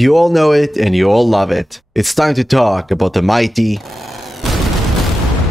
You all know it and you all love it. It's time to talk about the mighty.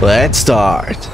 Let's start.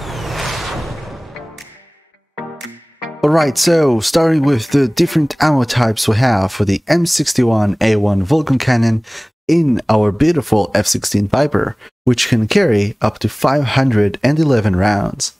Alright, so starting with the different ammo types we have for the M61A1 Vulcan cannon in our beautiful F-16 Viper, which can carry up to 511 rounds.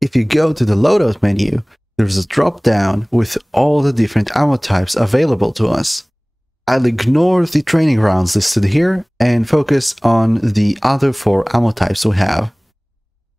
If you go to the loadout menu, there's a drop down with all the different ammo types available to us. I'll ignore the training rounds listed here and focus on the other four ammo types we have.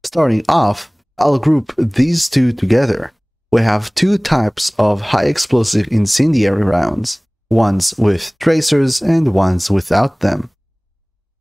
Starting off, I'll group these two together. We have two types of high explosive incendiary rounds, ones with tracers and ones without them.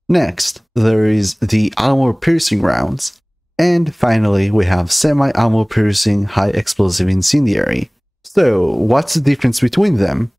Next, there is the armor piercing rounds, and finally, we have semi-armor piercing high explosive incendiary. So, what's the difference between them?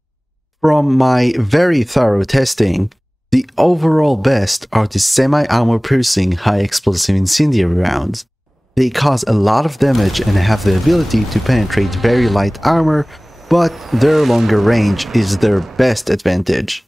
From my very thorough testing, the overall best are the semi-armor piercing high explosive incendiary rounds. They cause a lot of damage and have the ability to penetrate very light armor, but their longer range is their best advantage.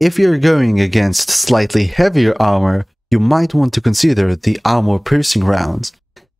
If you're going against slightly heavier armor, you might want to consider the armor piercing rounds.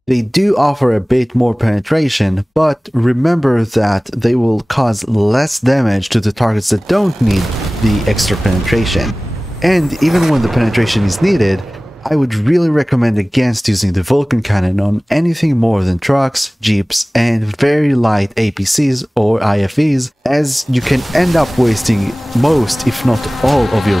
They do offer a bit more penetration, but remember that they will cause less damage to the targets that don't need the extra penetration. And even when the penetration is needed, I would really recommend against using the Vulcan cannon on anything more than trucks, jeeps, and very light APCs or IFVs, as you can end up wasting most, if not all, of your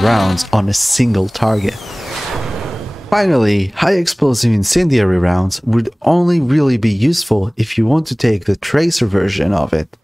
rounds on a single target. Finally, high explosive incendiary rounds would only really be useful if you want to take the tracer version of it.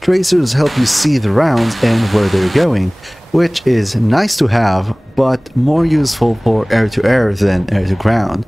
Tracers help you see the rounds and where they're going, which is nice to have, but more useful for air-to-air -air than air-to-ground.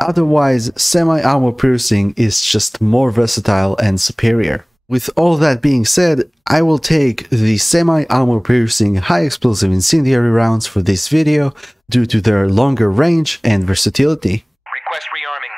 Otherwise, semi-armor piercing is just more versatile and superior. With all that being said, I will take the semi-armor piercing high explosive incendiary rounds for this video due to their longer range and versatility. Request rearming.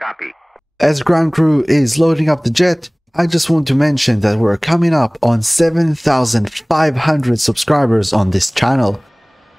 Copy. As ground crew is loading up the jet, I just want to mention that we're coming up on 7,500 subscribers on this channel.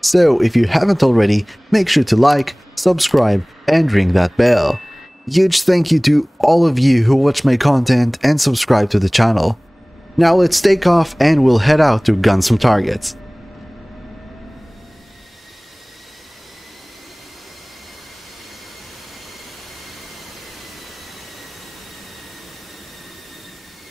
So if you haven't already, make sure to like, subscribe and ring that bell. Huge thank you to all of you who watch my content and subscribe to the channel. Now let's take off and we'll head out to gun some targets.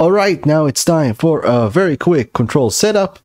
Alright, now it's time for a very quick control setup.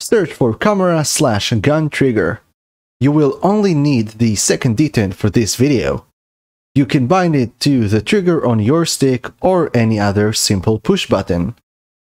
Search for camera slash gun trigger. You will only need the second detent for this video. You can bind it to the trigger on your stick or any other simple push button.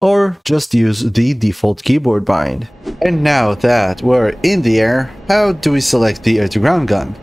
Or just use the default keyboard bind. And now that we're in the air, how do we select the air-to-ground gun?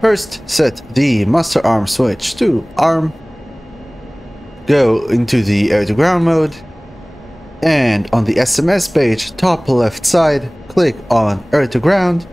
First, set the master arm switch to arm go into the air to ground mode and on the SMS page top left side click on air to ground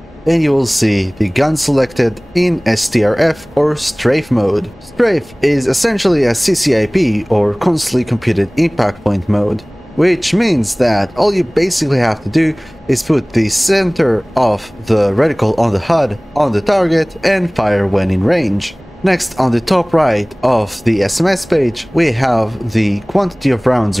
and you will see the gun selected in STRF or strafe mode. Strafe is essentially a CCIP or constantly computed impact point mode which means that all you basically have to do is put the center of the reticle on the HUD on the target and fire when in range. Next, on the top right of the SMS page, we have the quantity of rounds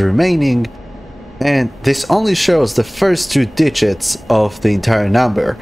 remaining, and this only shows the first two digits of the entire number.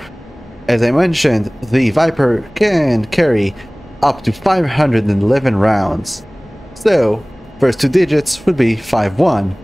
As I mentioned, the Viper can carry up to 511 rounds. So, first two digits would be 5-1.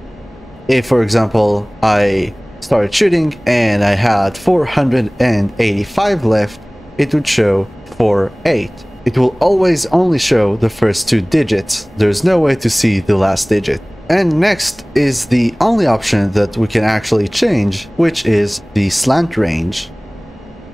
If, for example, I started shooting and I had 485 left, it would show 4-8. It will always only show the first two digits. There's no way to see the last digit. And next is the only option that we can actually change, which is the slant range.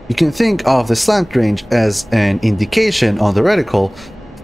You can think of the slant range as an indication on the reticle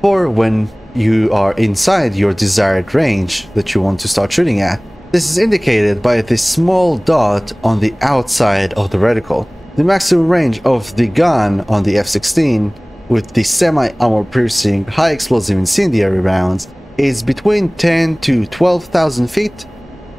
for when you are inside your desired range that you want to start shooting at. This is indicated by this small dot on the outside of the reticle. The maximum range of the gun on the F-16 with the semi-armor piercing high explosive incendiary rounds is between 10 to 12,000 feet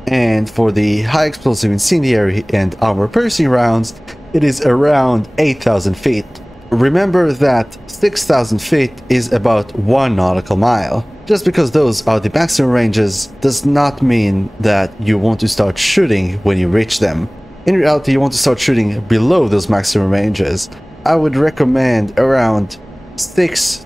and for the high explosive incendiary and armor piercing rounds it is around 8,000 feet. Remember that 6,000 feet is about 1 nautical mile. Just because those are the maximum ranges does not mean that you want to start shooting when you reach them. In reality, you want to start shooting below those maximum ranges. I would recommend around 6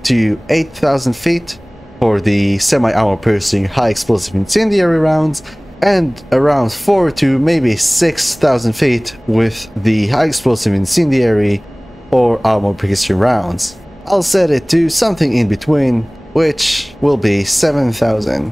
to 8,000 feet for the semi-armor piercing high explosive incendiary rounds and around 4 to maybe 6,000 feet with the high explosive incendiary or armor piercing rounds. I'll set it to something in between, which will be 7,000.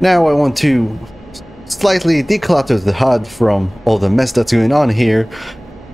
Now I want to slightly declutter the HUD from all the mess that's going on here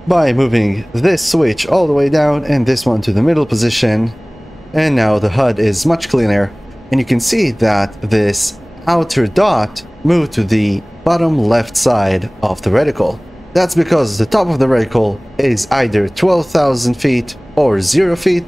by moving this switch all the way down and this one to the middle position. And now the HUD is much cleaner and you can see that this outer dot moved to the bottom left side of the reticle. That's because the top of the reticle is either 12,000 feet or 0 feet,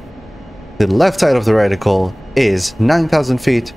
the left side of the reticle is 9,000 feet,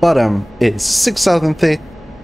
bottom is 6,000 feet,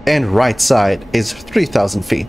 and right side is 3,000 feet.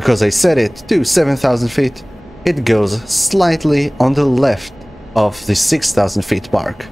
Because I set it to 7,000 feet, it goes slightly on the left of the 6,000 feet mark.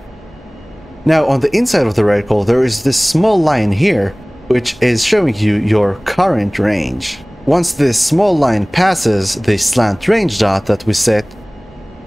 Now on the inside of the reticle there is this small line here which is showing you your current range. Once this small line passes the slant range dot that we set,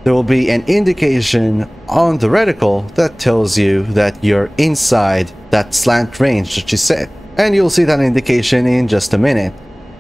there will be an indication on the reticle that tells you that you're inside that slant range that you set. And you'll see that indication in just a minute.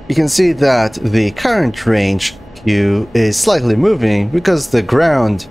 You can see that the current range Q is slightly moving because the ground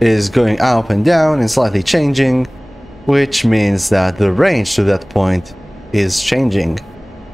is going up and down and slightly changing, which means that the range to that point is changing.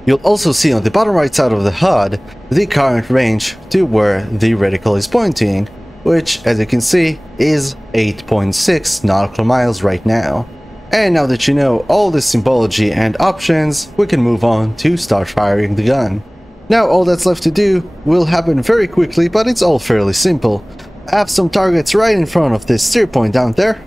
You'll also see on the bottom right side of the HUD the current range to where the reticle is pointing, which as you can see is 8.6 nautical miles right now. And now that you know all the symbology and options, we can move on to start firing the gun. Now all that's left to do will happen very quickly, but it's all fairly simple. I have some targets right in front of this steer point down there,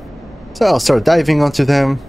so I'll start diving onto them.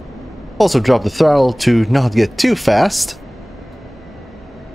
Also drop the throttle to not get too fast.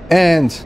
And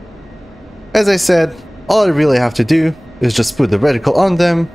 as I said, all I really have to do is just put the reticle on them.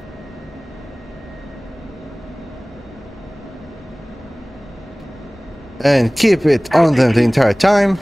And keep it on them the entire time.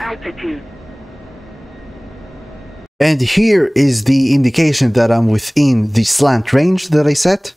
And here is the indication that I'm within the slant range that I set.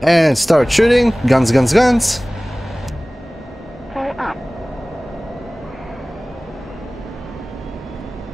And start shooting. Guns, guns, guns.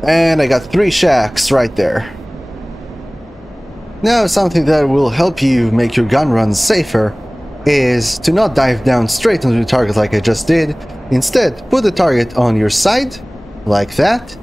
And I got three shacks right there. Now something that will help you make your gun runs safer is to not dive down straight onto the target like I just did. Instead, put the target on your side, like that,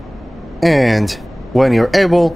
and when you're able,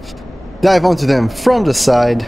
dive onto them from the side.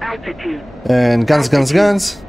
Altitude. And guns, guns, guns.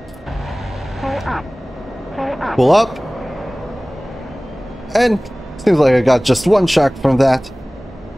Pull up. Pull up. Pull up. And seems like I got just one shack from that.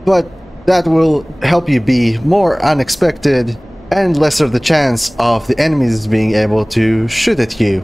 But that will help you be more unexpected and lesser the chance of the enemies being able to shoot at you.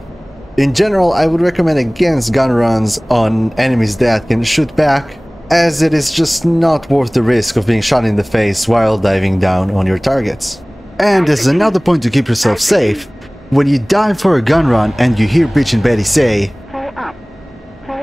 In general, I would recommend against gun runs on enemies that can shoot back, as it is just not worth the risk of being shot in the face while diving down on your targets. And as another point to keep yourself safe. When you dive for a gun run and you hear Bitchin' Betty say, pull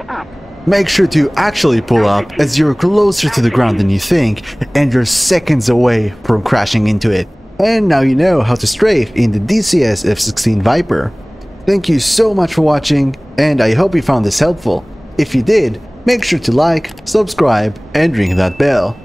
up, Make sure to actually pull up as you're closer to the ground than you think and you're seconds away from crashing into it. And now you know how to strafe in the DCS F-16 Viper. Thank you so much for watching and I hope you found this helpful. If you did, make sure to like, subscribe and ring that bell.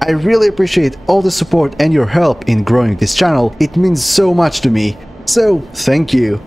I really appreciate all the support and your help in growing this channel, it means so much to me, so thank you.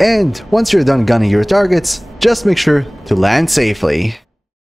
And once you're done gunning your targets, just make sure to land safely.